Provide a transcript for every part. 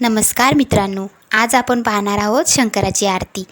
नमस्कार मित्रांनो आज आपण पाहणार आहोत शंकराची आरती.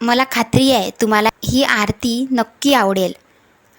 मला खात्री आहे तुम्हाला ही आरती नक्की आवडेल.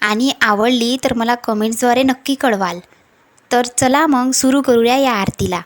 आणि आवडली तर मला कमेंट्सद्वारे नक्की कळवाल. तर चला मग सुरू करूया या आरतीला.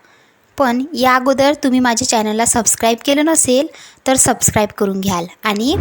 पण या अगोदर तुम्ही माझ्या चॅनलला सबस्क्राईब केलं नसेल तर सबस्क्राईब करून घ्याल. आणि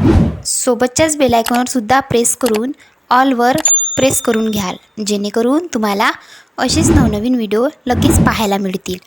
सोबतच्याच बेलायकॉनवर सुद्धा प्रेस करून ऑलवर प्रेस करून घ्याल. जेणेकरून तुम्हाला असेच नवनवीन व्हिडिओ लगेच पाहायला मिळतील.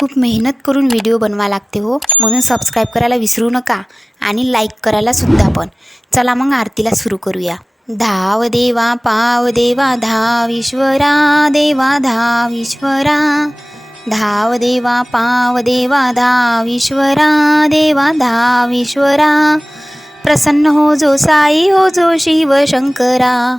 खूप मेहनत करून व्हिडिओ बनवा लागते हो. म्हणून सबस्क्राईब करायला विसरू नका. आणि लाईक करायला सुद्धा पण. चला मग आरतीला सुरू करूया. धाव देवा पाव देवा धाव ईश्वरा देवा धाविश्वरा. धाव देवा पाव देवा धाविश्वरा देवा धाविश्वरा. प्रसन्न हो जो साई हो जो शिव शंकरा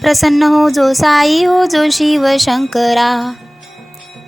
प्रसन्न हो जो साई हो जो शिव शंकरा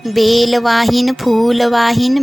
बेल वाहीन फूल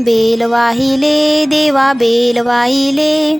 बेल वाहिले देवा बेल वाहिले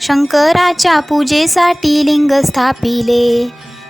शंकराच्या पूजेसाठी लिंग स्थापिले.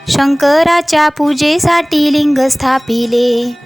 शंकराच्या पूजेसाठी लिंग स्थापिले.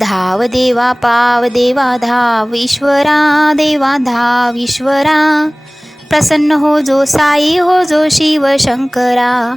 धाव देवा पाव देवा धाव ईश्वरा देवा धाव ईश्वरा. प्रसन्न हो जो साई हो जो शिव शंकरा.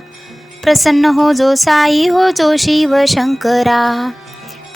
प्रसन्न हो जो साई हो जो शिव शंकरा.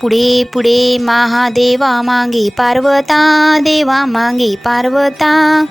पुढे पुढे महादेवा मागे पार्वता देवा मागे पार्वता.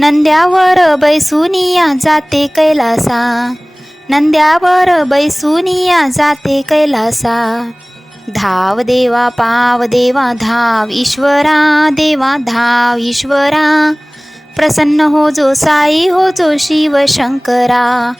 नंद्यावर बैसुनिया जाते कैलासा. नंद्यावर बैसुनिया जाते कैलासा. धाव देवा पाव देवा धाव ईश्वरा देवा धाव ईश्वरा. प्रसन्न हो जो साई हो जो शिव शंकरा.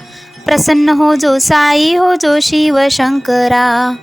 प्रसन्न हो जो साई हो जो शिव शंकरा.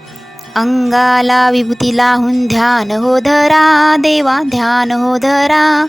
अंगाला विभूती लाहून ध्यान हो धरा देवा ध्यान हो धरा.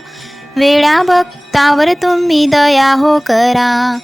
वेळा भक्तावर तुम्ही दया हो करा.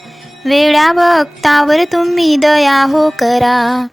वेळा भक्तावर तुम्ही दया हो करा.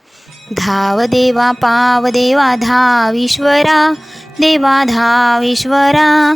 धाव देवा पाव देवा धाविश्वरा. देवा धाविश्वरा.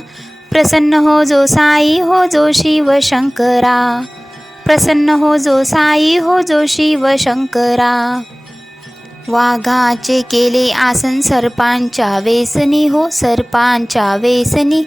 प्रसन्न हो जो साई हो जो शिव शंकरा. प्रसन्न हो जो साई हो जो शिव शंकरा. वाघाचे केले आसन सर्पांच्या वेसनी हो सर्पांच्या वेसनी.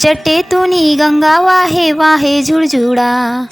जटेतुनी गंगा वाहे वाहे झुळझुळा.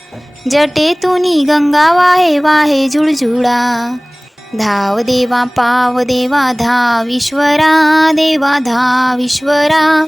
जटेतुनी गंगा वाहे वाहे झुळझुळा. धाव देवा पाव देवा धाव ईश्वरा देवा धाव ईश्वरा.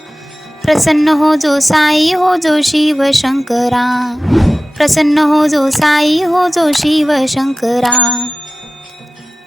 प्रसन्न हो जो साई हो जो शिव शंकरा. प्रसन्न हो जो साई हो जो शिव शंकरा.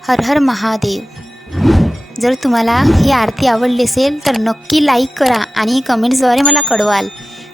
हर हर महादेव. जर तुम्हाला ही आरती आवडली असेल तर नक्की लाईक करा आणि कमेंट्सद्वारे मला कळवाल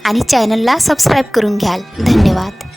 आणि चॅनलला सबस्क्राईब करून घ्याल. धन्यवाद.